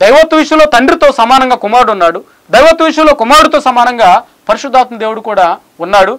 దైవత్వ విషయంలో తండ్రితో సమానంగా కుమారుడు ఉన్నాడు. దైవత్వ విషయంలో కుమారుడితో సమానంగా పరిశుద్ధాత్మ దేవుడు కూడా ఉన్నాడు.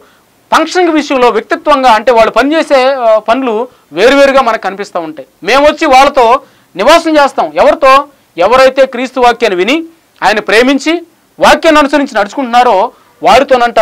ఫంక్షనింగ్ విషయంలో వ్యక్తిత్వంగా అంటే వాళ్ళు పనిచేసే పనులు వేరువేరుగా మనకు కనిపిస్తూ ఉంటాయి. మేము వచ్చి వాళ్ళతో నివాసం చేస్తాం. ఎవరితో? ఎవరైతే క్రీస్తు వాక్యాన్ని విని ఆయన ప్రేమించి వాక్యాన్ని అనుసరించి నడుచుకుంటున్నారో వారితోనంట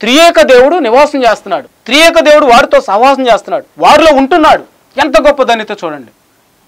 త్రియేక దేవుడు నివాసం చేస్తున్నాడు. త్రియేక దేవుడు వారితో సహవాసం చేస్తున్నాడు. వారిలో ఉంటున్నాడు. ఎంత గొప్ప ధన్యత చూడండి.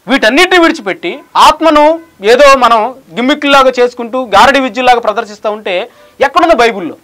వీటన్నిటిని విడిచిపెట్టి ఆత్మను ఏదో మనం గిమ్మిక్లాగా చేసుకుంటూ గారడి విద్యలాగా ప్రదర్శిస్తూ ఉంటే ఎక్కడుంది బైబిల్లో?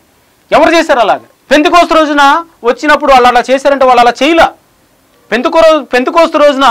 ఎవరు చేశారు అలాగా? పెంతుకోస్తు రోజున వచ్చినప్పుడు వాళ్ళు అలా చేశారంటే వాళ్ళు అలా చేయలే. పెంతుకో రోజు పెంతుకోస్తు రోజున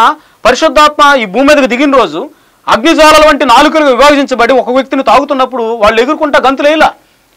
పరిశుద్ధాత్మ ఈ భూమి మీదకి దిగిన రోజు అగ్నిజ్వాలల వంటి నాలుకలుగా విభజించబడి ఒక వ్యక్తిని తాగుతున్నప్పుడు వాళ్ళు ఎగురుకుంటా గంతులేలా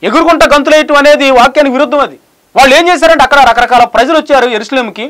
ఎగురుకుంటా గంతులేయటం అనేది వాక్యానికి విరుద్ధం అది. వాళ్ళు ఏం చేశారంటే అక్కడ రకరకాల ప్రజలు వచ్చారు ఎరుసలేంకి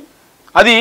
అది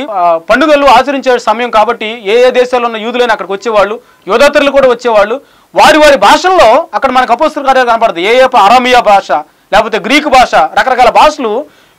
పండుగలు ఆచరించే సమయం కాబట్టి ఏ ఏ దేశాల్లో ఉన్న యూదులైనా అక్కడికి వచ్చేవాళ్ళు యోధాతరులు కూడా వచ్చేవాళ్ళు వారి వారి భాషల్లో అక్కడ మనకు అపోస్తుల కార్యాలు కనపడదు ఏ ఏ అరామియా భాష లేకపోతే గ్రీకు భాష రకరకాల భాషలు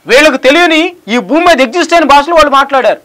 వీళ్ళకి తెలియని ఈ భూమి మీద ఎగ్జిస్ట్ అయిన భాషలు వాళ్ళు మాట్లాడారు.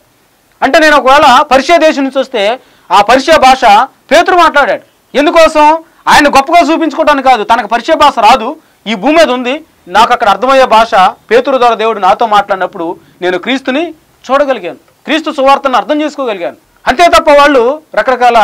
అంటే నేను ఒకవేళ పర్షియా దేశం నుంచి వస్తే ఆ పరిషయ భాష పేతురు మాట్లాడాడు. ఎందుకోసం? ఆయన గొప్పగా చూపించుకోవడానికి కాదు. తనకు పరిచయ భాష రాదు. ఈ భూమి మీద ఉంది. నాకు అక్కడ అర్థమయ్యే భాష పేతురు ద్వారా దేవుడు నాతో మాట్లాడినప్పుడు నేను క్రీస్తుని చూడగలిగాను. క్రీస్తు సువార్తను అర్థం చేసుకోగలిగాను. అంతే తప్ప వాళ్ళు రకరకాల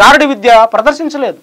గారడి విద్య ప్రదర్శించలేదు.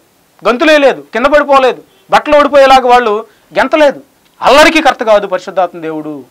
గంతులేయలేదు కింద పడిపోలేదు. బట్టలు ఓడిపోయేలాగా వాళ్ళు గెంతలేదు. అల్లరికి కర్త కాదు పరిశుద్ధాత్మ దేవుడు.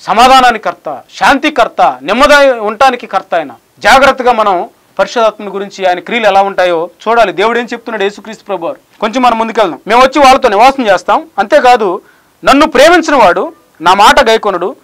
సమాధానానికి కర్త శాంతి కర్త నెమ్మది ఉండటానికి కర్త ఆయన. జాగ్రత్తగా మనం పరిశుధాత్మని గురించి ఆయన క్రియలు ఎలా ఉంటాయో చూడాలి. దేవుడు ఏం చెప్తున్నాడు? యేసుక్రీస్తు ప్రభు కొంచెం మనం ముందుకెళ్దాం. మేము వచ్చి వాళ్ళతో నివాసం చేస్తాం. అంతేకాదు నన్ను ప్రేమించిన వాడు నా మాట గైకొనడు.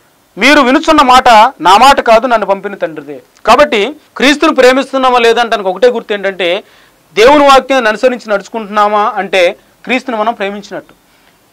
మీరు వినుచున్న మాట నా మాట కాదు నన్ను పంపిన తండ్రిదే. కాబట్టి క్రీస్తును ప్రేమిస్తున్నామా లేదంటానికి ఒకటే గుర్తు ఏంటంటే దేవుని వాక్యాన్ని అనుసరించి నడుచుకుంటున్నామా అంటే క్రీస్తుని మనం ప్రేమించినట్టు.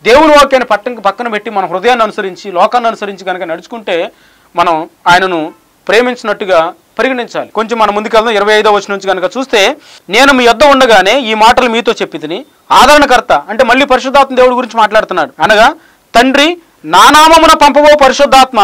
దేవుని వాక్యాన్ని పట్టం పక్కన పెట్టి మన హృదయాన్ని అనుసరించి లోకాన్ని అనుసరించి కనుక నడుచుకుంటే మనం ఆయనను ప్రేమించినట్టుగా పరిగణించాలి. కొంచెం మనం ముందుకెళ్దాం ఇరవై ఐదో వచ్చిన నుంచి కనుక చూస్తే నేను మీ యొద్ద ఉండగానే ఈ మాటలు మీతో చెప్పి తిని ఆదరణకర్త అంటే మళ్ళీ పరిశుద్ధాత్మ దేవుడి గురించి మాట్లాడుతున్నాడు. అనగా తండ్రి నా నామమున పంపబో పరిశుద్ధాత్మ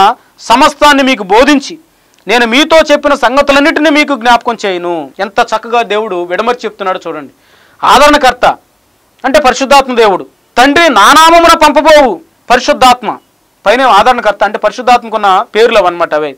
సమస్తాన్ని మీకు బోధించి నేను మీతో చెప్పిన సంగతులన్నిటిని మీకు జ్ఞాపకం చేయను. ఎంత చక్కగా దేవుడు విడమర్చి చెప్తున్నాడు చూడండి. ఆదరణకర్త అంటే పరిశుద్ధాత్మ దేవుడు. తండ్రి నానామమున పంపబోవు పరిశుద్ధాత్మ. పైన ఆదరణకర్త అంటే పరిశుద్ధాత్మకున్న పేర్లు అవన్నమాట అవే.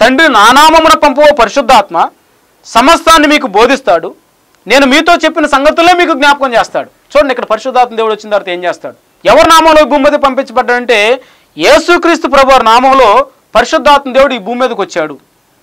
తండ్రి నానామమున పంపబో పరిశుద్ధాత్మ సమస్తాన్ని మీకు బోధిస్తాడు. నేను మీతో చెప్పిన సంగతులే మీకు జ్ఞాపకం చేస్తాడు. చూడండి ఇక్కడ పరిశుద్ధాత్మ దేవుడు వచ్చిన తర్వాత ఏం చేస్తాడు? ఎవరి నామంలో ఈ భూమి మీద పంపించబడ్డాడంటే యేసుక్రీస్తు ప్రభు వారి నామంలో పరిశుద్ధాత్మ దేవుడు ఈ భూమి మీదకి వచ్చాడు.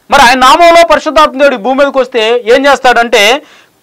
మరి ఆయన నామంలో పరిశుద్ధాత్మ దేవుడు ఈ భూమి మీదకి వస్తే ఏం చేస్తాడంటే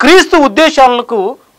క్రీస్తు ఉద్దేశాలకు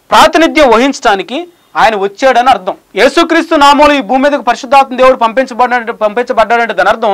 ప్రాతినిధ్యం వహించడానికి ఆయన వచ్చాడని అర్థం. యేసుక్రీస్తు నామంలో ఈ భూమి మీదకి పరిశుద్ధాత్మ దేవుడు పంపించబడ్డాడంటే పంపించబడ్డాడంటే దాని అర్థం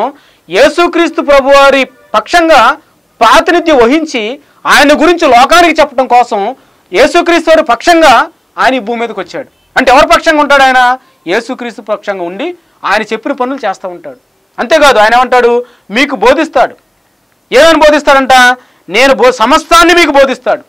యేసుక్రీస్తు ప్రభు వారి పక్షంగా ప్రాతినిధ్యం వహించి ఆయన గురించి లోకానికి చెప్పడం కోసం యేసుక్రీస్తు వారి పక్షంగా ఆయన ఈ భూమి మీదకి వచ్చాడు. అంటే ఎవరి పక్షంగా ఉంటాడు ఆయన? యేసుక్రీస్తు పక్షంగా ఉండి ఆయన చెప్పిన పనులు చేస్తూ ఉంటాడు. అంతేకాదు ఆయన ఏమంటాడు? మీకు బోధిస్తాడు. ఏమని బోధిస్తాడంట? నేను బో సమస్తాన్ని మీకు బోధిస్తాడు.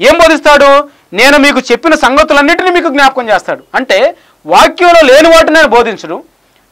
ఏం బోధిస్తాడు? నేను మీకు చెప్పిన సంగతులన్నింటినీ మీకు జ్ఞాపకం చేస్తాడు. అంటే వాక్యంలో లేని వాటిని ఆయన బోధించడు.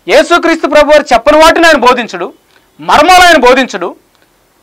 యేసుక్రీస్తు ప్రభు వారు చెప్పని వాటిని ఆయన బోధించడు. మర్మాలు ఆయన బోధించడు.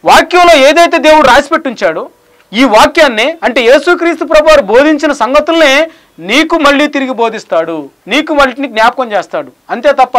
వాక్యంలో ఏదైతే దేవుడు రాసిపెట్టించాడో ఈ వాక్యాన్ని అంటే యేసుక్రీస్తు ప్రభు వారు బోధించిన సంగతుల్నే నీకు మళ్ళీ తిరిగి బోధిస్తాడు. నీకు వాటిని జ్ఞాపకం చేస్తాడు. అంతే తప్ప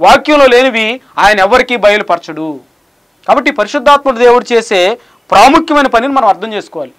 వాక్యంలో లేనివి ఆయన ఎవరికీ బయలుపరచడు. కాబట్టి పరిశుద్ధాత్ముడు దేవుడు చేసే ప్రాముఖ్యమైన పనిని మనం అర్థం చేసుకోవాలి.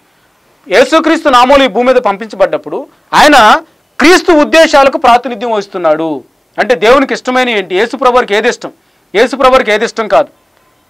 యేసుక్రీస్తు నామూలు ఈ భూమి మీద పంపించబడ్డప్పుడు ఆయన క్రీస్తు ఉద్దేశాలకు ప్రాతినిధ్యం వహిస్తున్నాడు. అంటే దేవునికి ఇష్టమైన ఏంటి? యేసు ప్రభువారికి ఏది ఇష్టం? యేసు ప్రభువారికి ఏది ఇష్టం కాదు.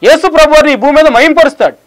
యేసు ప్రభువారిని ఈ భూమి మీద మయంపరుస్తాడు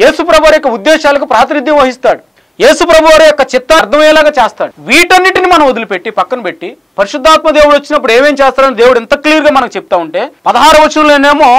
యేసు ప్రభువారి యొక్క ఉద్దేశాలకు ప్రాతినిధ్యం వహిస్తాడు. యేసు ప్రభువారి యొక్క చిత్త అర్థమయ్యేలాగా చేస్తాడు. వీటన్నిటిని మనం వదిలిపెట్టి పక్కన పెట్టి పరిశుద్ధాత్మ దేవుడు వచ్చినప్పుడు ఏమేం చేస్తాడని దేవుడు ఎంత క్లియర్గా మనకు చెప్తా ఉంటే పదహారు వచనంలోనేమో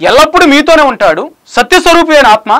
ఎల్లప్పుడూ మీతోనే ఉంటాడు సత్యస్వరూపి అయిన ఆత్మ.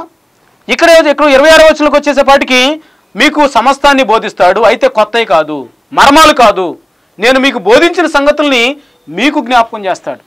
ఇక్కడ ఇక్కడ ఇరవై ఆరో వచనంలోకి వచ్చేసేపాటికి మీకు సమస్తాన్ని బోధిస్తాడు అయితే కొత్తవి కాదు మర్మాలు కాదు. నేను మీకు బోధించిన సంగతుల్ని మీకు జ్ఞాపకం చేస్తాడు.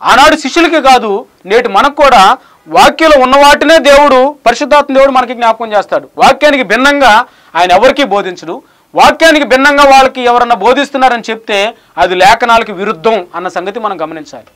ఆనాడు శిష్యులకి కాదు నేటి మనకు కూడా వాక్యంలో ఉన్న వాటినే దేవుడు పరిశుద్ధాత్మ దేవుడు మనకి జ్ఞాపకం చేస్తాడు. వాక్యానికి భిన్నంగా ఆయన ఎవరికీ బోధించడు. వాక్యానికి భిన్నంగా వాళ్ళకి ఎవరన్నా బోధిస్తున్నారని చెప్తే అది లేఖనాలకు విరుద్ధం అన్న సంగతి మనం గమనించాలి.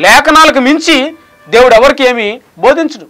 లేఖనాలకు మించి దేవుడు ఎవరికి ఏమి బోధించడు.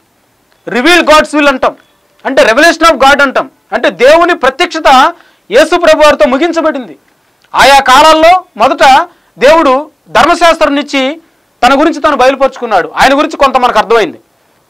రివీల్ గాడ్స్ విల్ అంటాం. అంటే రెవల్యూషన్ ఆఫ్ గాడ్ అంటాం. అంటే దేవుని ప్రత్యక్షత యేసు ప్రభు వారితో ముగించబడింది. ఆయా కాలాల్లో మొదట దేవుడు ధర్మశాస్త్రం ఇచ్చి తన గురించి తను బయలుపరుచుకున్నాడు. ఆయన గురించి కొంత మనకు అర్థమైంది.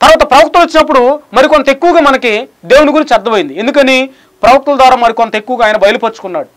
తర్వాత ప్రవక్తలు వచ్చినప్పుడు మరికొంత ఎక్కువగా మనకి దేవుని గురించి అర్థమైంది. ఎందుకని? ప్రవక్తల ద్వారా మరికొంత ఎక్కువగా ఆయన బయలుపరుచుకున్నాడు.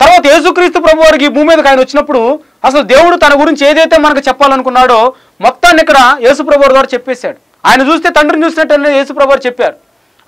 తర్వాత యేసుక్రీస్తు ప్రభు వారికి ఈ భూమి మీదకి ఆయన వచ్చినప్పుడు అసలు దేవుడు తన గురించి ఏదైతే మనకు చెప్పాలనుకున్నాడో మొత్తాన్ని ఇక్కడ యేసు ప్రభు వారి ద్వారా చెప్పేశాడు. ఆయన చూస్తే తండ్రిని చూసినట్టు అనేది యేసు ప్రభు వారు చెప్పారు.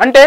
అంటే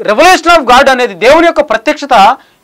రెవల్యూషన్ ఆఫ్ గాడ్ అనేది దేవుని యొక్క ప్రత్యక్షత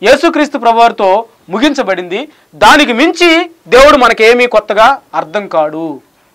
యేసుక్రీస్తు ప్రభువారితో ముగించబడింది. దానికి మించి దేవుడు మనకేమీ కొత్తగా అర్థం కాడు.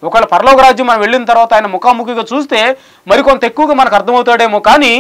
ఒకవేళ పరలోక రాజ్యం మనం వెళ్ళిన తర్వాత ఆయన ముఖాముఖిగా చూస్తే మరికొంత ఎక్కువగా మనకు అర్థమవుతాడేమో. కానీ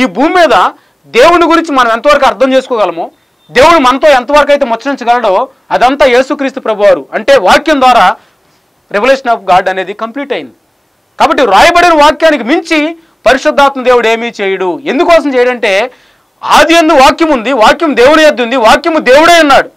ఈ భూమి మీద దేవుని గురించి మనం ఎంతవరకు అర్థం చేసుకోగలము దేవుడు మనతో ఎంతవరకు అయితే ముచ్చరించగలడో అదంతా యేసుక్రీస్తు ప్రభువారు. అంటే వాక్యం ద్వారా రెవల్యూషన్ ఆఫ్ గాడ్ అనేది కంప్లీట్ అయింది. కాబట్టి రాయబడిన వాక్యానికి మించి పరిశుద్ధాత్మ దేవుడు ఏమీ చేయడు. ఎందుకోసం చేయడంటే ఆది ఎందు వాక్యం ఉంది వాక్యం దేవుని ఎద్దు ఉంది వాక్యము దేవుడే అన్నాడు.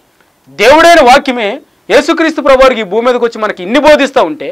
దేవుడైన వాక్యమే యేసుక్రీస్తు ప్రభువారికి ఈ భూమి మీదకి వచ్చి మనకి ఇన్ని బోధిస్తూ ఉంటే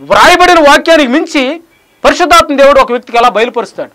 వ్రాయబడిన వాక్యానికి మించి పరిశుద్ధాత్మ దేవుడు ఒక వ్యక్తికి ఎలా బయలుపరుస్తాడు.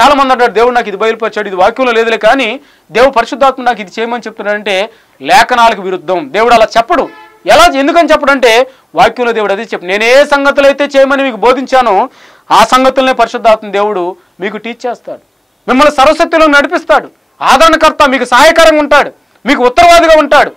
చాలామంది అంటారు దేవుడు నాకు ఇది బయలుపరిచాడు ఇది వాక్యంలో లేదులే కానీ దేవుడు పరిశుద్ధాత్మ నాకు ఇది చేయమని చెప్తున్నాడంటే లేఖనాలకు విరుద్ధం. దేవుడు అలా చెప్పడు. ఎలా ఎందుకని చెప్పడంటే వాక్యంలో దేవుడు అదే చెప్పు నేను ఏ సంగతులు అయితే చేయమని మీకు బోధించానో ఆ సంగతులనే పరిశుద్ధాత్మ దేవుడు మీకు టీచ్ చేస్తాడు. మిమ్మల్ని సరస్వతిలో నడిపిస్తాడు. ఆదరణకర్త మీకు సహాయకరంగా ఉంటాడు. మీకు ఉత్తరవాదిగా ఉంటాడు.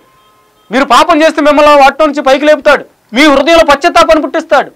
మీరు పాపం చేస్తే మిమ్మల్ని వాటి నుంచి పైకి లేపుతాడు. మీ హృదయంలో పశ్చాత్తాపాన్ని పుట్టిస్తాడు.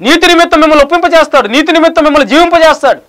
నీతి నిమిత్తం మిమ్మల్ని ఒప్పింపజేస్తాడు. నీతి నిమిత్తం మిమ్మల్ని జీవింపజేస్తాడు.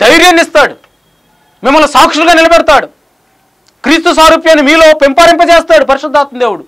ధైర్యాన్ని ఇస్తాడు. మిమ్మల్ని సాక్షులుగా నిలబెడతాడు. క్రీస్తు సారూప్యాన్ని మీలో పెంపారింపజేస్తాడు పరిశుద్ధాత్మ దేవుడు.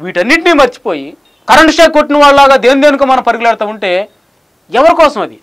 వీటన్నింటినీ మర్చిపోయి కరెంట్ షాక్ కొట్టిన వాళ్ళలాగా దేని దేనికో మనం పరుగులాడుతూ ఉంటే ఎవరి కోసం అది?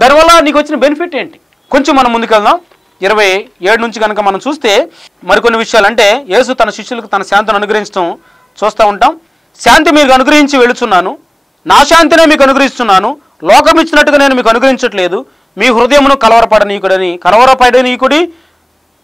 దానివల్ల నీకు వచ్చిన బెనిఫిట్ ఏంటి? కొంచెం మనం ముందుకెళ్దాం. ఇరవై ఏడు నుంచి కనుక మనం చూస్తే మరికొన్ని విషయాలు అంటే యేసు తన శిష్యులకు తన శాంతిని అనుగ్రహించడం చూస్తూ ఉంటాం. శాంతి మీకు అనుగ్రహించి వెళుచున్నాను నా శాంతినే మీకు అనుగ్రహిస్తున్నాను. లోకం ఇచ్చినట్టుగా నేను మీకు అనుగ్రహించట్లేదు. మీ హృదయమును కలవరపడనీయుకుడని కలవరపడనీయకుడి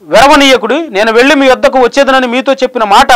వెరవనీయకుడి నేను వెళ్ళి మీ వద్దకు వచ్చేదనని మీతో చెప్పిన మాట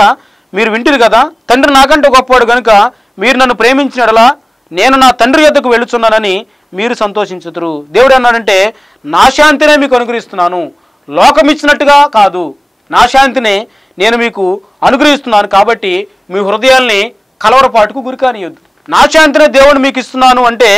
మీరు వింటిరు కదా? తండ్రి నాకంటే గొప్పవాడు కనుక మీరు నన్ను ప్రేమించినడలా నేను నా తండ్రి యొద్దకు వెళుచున్నానని మీరు సంతోషించుతురు దేవుడు అన్నాడంటే నా శాంతినే మీకు అనుగ్రహిస్తున్నాను. లోకం ఇచ్చినట్టుగా కాదు. నా శాంతినే నేను మీకు అనుగ్రహిస్తున్నాను కాబట్టి మీ హృదయాల్ని కలవరపాటుకు గురికానియొద్దు నా శాంతినే దేవుడు మీకు ఇస్తున్నాను అంటే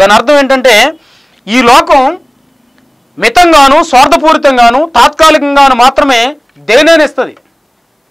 దాని అర్థం ఏంటంటే ఈ లోకం మితంగాను స్వార్థపూరితంగాను తాత్కాలికంగాను మాత్రమే దేనైనా ఇస్తుంది.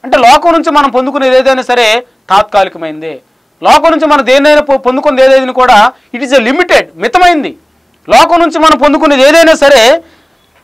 అంటే లోకం నుంచి మనం పొందుకునేది ఏదైనా సరే తాత్కాలికమైందే. లోకం నుంచి మనం దేన్నైనా పొందుకునేది ఏదైనా కూడా ఇట్ ఈస్ ఎ లిమిటెడ్ మితమైంది. లోకం నుంచి మనం పొందుకునేది ఏదైనా సరే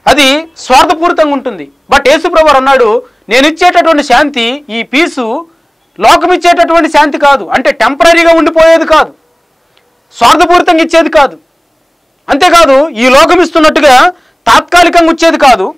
అది స్వార్థపూరితంగా ఉంటుంది. బట్ యేసుప్రభు అన్నాడు నేను ఇచ్చేటటువంటి శాంతి ఈ పీసు లోకం ఇచ్చేటటువంటి శాంతి కాదు. అంటే టెంపరీగా ఉండిపోయేది కాదు. స్వార్థపూరితంగా ఇచ్చేది కాదు. అంతేకాదు ఈ లోకం ఇస్తున్నట్టుగా తాత్కాలికంగా వచ్చేది కాదు.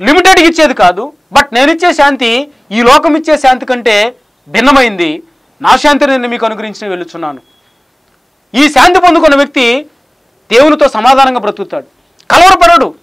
లిమిటెడ్గా ఇచ్చేది కాదు. బట్ నేను ఇచ్చే శాంతి ఈ లోకం ఇచ్చే శాంతి కంటే భిన్నమైంది. నా శాంతిని నేను మీకు అనుగ్రహించిన వెళ్ళుచున్నాను. ఈ శాంతి పొందుకున్న వ్యక్తి దేవునితో సమాధానంగా బ్రతుకుతాడు. కలవరపడడు.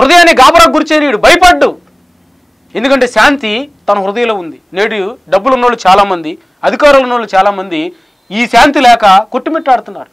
హృదయాన్ని గాబరా గురిచేయడు. భయపడ్డు. ఎందుకంటే శాంతి తన హృదయంలో ఉంది. నేడు డబ్బులు ఉన్నోళ్ళు చాలామంది అధికారులు ఉన్నోళ్ళు చాలామంది ఈ శాంతి లేక కొట్టుమిట్టాడుతున్నారు.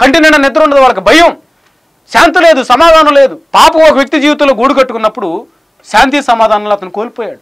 కంటి నిన్న నిద్ర ఉండదు వాళ్ళకి భయం. శాంతి లేదు సమాధానం లేదు. పాపం ఒక వ్యక్తి జీవితంలో గూడు కట్టుకున్నప్పుడు శాంతి సమాధానంలో అతను కోల్పోయాడు.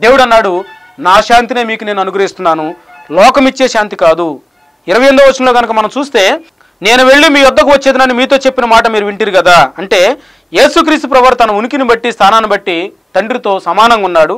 దేవుడు అన్నాడు నా శాంతినే మీకు నేను అనుగ్రహిస్తున్నాను. లోకం ఇచ్చే శాంతి కాదు. ఇరవై ఎనిమిదో వచనంలో కనుక మనం చూస్తే నేను వెళ్ళి మీ వద్దకు వచ్చేది నన్ను మీతో చెప్పిన మాట మీరు వింటారు కదా. అంటే యేసుక్రీస్తు ప్రభు తన ఉనికిని బట్టి స్థానాన్ని బట్టి తండ్రితో సమానంగా ఉన్నాడు.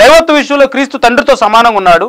దైవత్వ విషయంలో క్రీస్తు తండ్రితో సమానంగా ఉన్నాడు.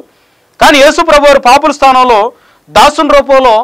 కానీ యేసు ప్రభు వారు పాపుల స్థానంలో దాసుని రూపంలో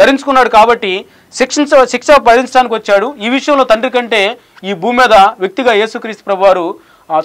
ధరించుకున్నాడు కాబట్టి శిక్షించ శిక్ష భరించడానికి వచ్చాడు. ఈ విషయంలో తండ్రి కంటే ఈ భూమి మీద వ్యక్తిగా యేసుక్రీస్తు ప్రభు వారు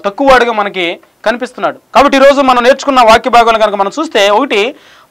తక్కువవాడుగా మనకి కనిపిస్తున్నాడు. కాబట్టి ఈరోజు మనం నేర్చుకున్న వాక్య భాగాలు కనుక మనం చూస్తే ఒకటి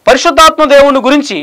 పరిశుద్ధాత్మ దేవుని గురించి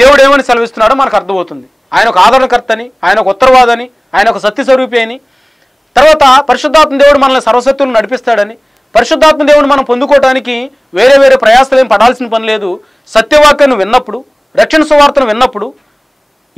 దేవుడు ఏమని సెలవిస్తున్నాడో మనకు అర్థమవుతుంది. ఆయన ఒక ఆదరణకర్తని ఆయన ఒక ఉత్తరవాదని ఆయన ఒక సత్యస్వరూపి అని తర్వాత పరిశుద్ధాత్మ దేవుడు మనల్ని సర్వశక్తులను నడిపిస్తాడని పరిశుద్ధాత్మ దేవుడు మనం పొందుకోవడానికి వేరే వేరే ప్రయాసాలు ఏం పడాల్సిన పని లేదు. సత్యవాక్యను విన్నప్పుడు రక్షణ సువార్తను విన్నప్పుడు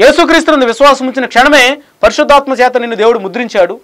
యేసుక్రీస్తుని విశ్వాసం ఉంచిన క్షణమే పరిశుద్ధాత్మ చేత నిన్ను దేవుడు ముద్రించాడు.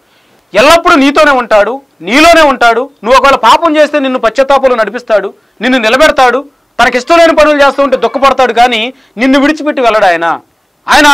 ఎల్లప్పుడూ నీతోనే ఉంటాడు నీలోనే ఉంటాడు. నువ్వు ఒకవేళ పాపం చేస్తే నిన్ను పశ్చాత్తాపంలో నడిపిస్తాడు నిన్ను నిలబెడతాడు. తనకిష్టం లేని పనులు చేస్తూ ఉంటే దుఃఖపడతాడు కానీ నిన్ను విడిచిపెట్టి వెళ్ళడు ఆయన. ఆయన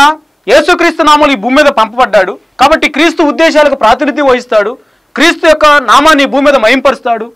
యేసుక్రీస్తు నామలు ఈ భూమి మీద పంపబడ్డాడు. కాబట్టి క్రీస్తు ఉద్దేశాలకు ప్రాతినిధ్యం వహిస్తాడు. క్రీస్తు యొక్క నామాన్ని భూమి మీద మయంపరుస్తాడు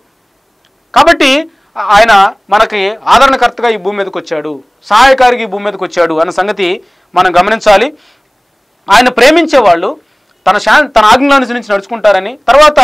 కాబట్టి ఆయన మనకి ఆదరణకర్తగా ఈ భూమి మీదకి వచ్చాడు. సహాయకారికి ఈ భూమి మీదకి వచ్చాడు అన్న సంగతి మనం గమనించాలి. ఆయన ప్రేమించే వాళ్ళు తన శా తన ఆజ్ఞలను అనుసరించి నడుచుకుంటారని తర్వాత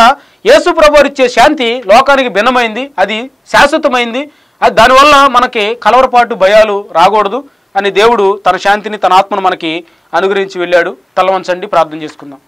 యేసు ప్రభు ఇచ్చే శాంతి లోకానికి భిన్నమైంది అది శాశ్వతమైంది. అది దానివల్ల మనకి కలవరపాటు భయాలు రాకూడదు. అని దేవుడు తన శాంతిని తన ఆత్మను మనకి అనుగ్రహించి వెళ్ళాడు. తలవంచండి ప్రార్థన చేసుకుందాం.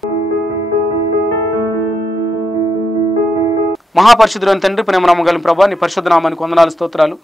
మహాపరిశుద్ధుని తండ్రి ప్రేమ నమ్మగలం ప్రభా నీ పరిశుద్ధ నామానికి వందనాలు స్తోత్రాలు.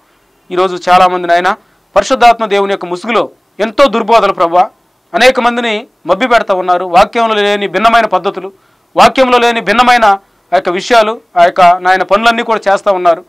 ఈరోజు చాలామంది నాయన పరిశుద్ధాత్మ దేవుని యొక్క ముసుగులో ఎంతో దుర్బోధలు ప్రభా అనేక మందిని మబ్బి పెడతా ఉన్నారు. వాక్యంలో లేని భిన్నమైన పద్ధతులు వాక్యంలో లేని భిన్నమైన ఆ యొక్క విషయాలు ఆ యొక్క నాయన పనులన్నీ కూడా చేస్తూ ఉన్నారు.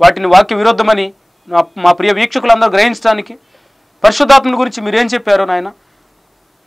వాటిని వాక్య విరుద్ధమని మా- మా ప్రియ వీక్షకులందరూ గ్రహించడానికి పరిశుద్ధాత్మని గురించి మీరేం చెప్పారు నాయన?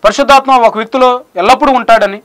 పరిశుద్ధాత్మ ఒక వ్యక్తిలో ఎల్లప్పుడూ ఉంటాడని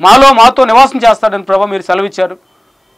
మాలో మాతో నివాసం చేస్తాడని ప్రభా మీరు సెలవిచ్చారు.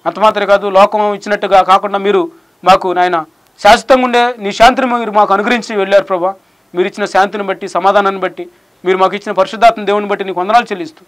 అంత మాత్రమే కాదు లోకం ఇచ్చినట్టుగా కాకుండా మీరు మాకు నాయన శాశ్వతంగా ఉండే నీ శాంతిని మీరు మాకు అనుగ్రహించి వెళ్ళారు ప్రభా. మీరు ఇచ్చిన శాంతిని బట్టి సమాధానాన్ని బట్టి మీరు మాకు ఇచ్చిన పరిశుద్ధాత్మ దేవుని బట్టి నీకు వందనాలు చెల్లిస్తూ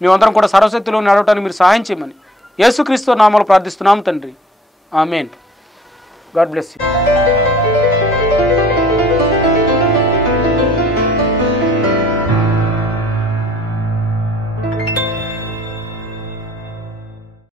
మేమందరం కూడా సరస్వతిలో నడవటానికి మీరు సహాయం చేయమని యేసుక్రీస్తు నామాలు ప్రార్థిస్తున్నాం తండ్రి. ఆమెన్. God bless you.